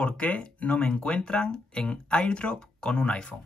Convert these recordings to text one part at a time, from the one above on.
por qué no me encuentran en airdrop con un iPhone.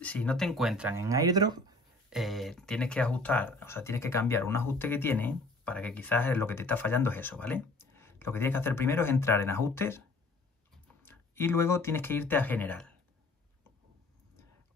Si no te encuentran en airdrop, eh, tienes que ajustar, o sea, tienes que cambiar un ajuste que tiene para que quizás lo que te está fallando es eso, ¿vale? Lo que tienes que hacer primero es entrar en ajustes y luego tienes que irte a general.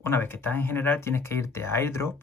Una vez que estás en general tienes que irte a airdrop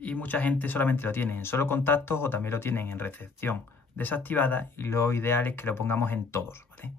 y mucha gente solamente lo tiene en solo contactos o también lo tienen en recepción desactivada y lo ideal es que lo pongamos en todos, ¿vale?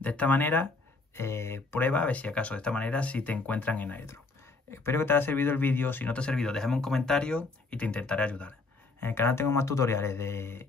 De esta manera, eh, prueba a ver si acaso de esta manera si te encuentran en airdrop. Espero que te haya servido el vídeo, si no te ha servido déjame un comentario y te intentaré ayudar. En el canal tengo más tutoriales de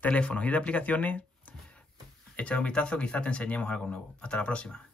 teléfonos y de aplicaciones. Echa un vistazo, quizás te enseñemos algo nuevo. Hasta la próxima.